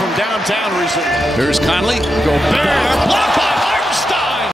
from downtown recently. Here's Conley. Go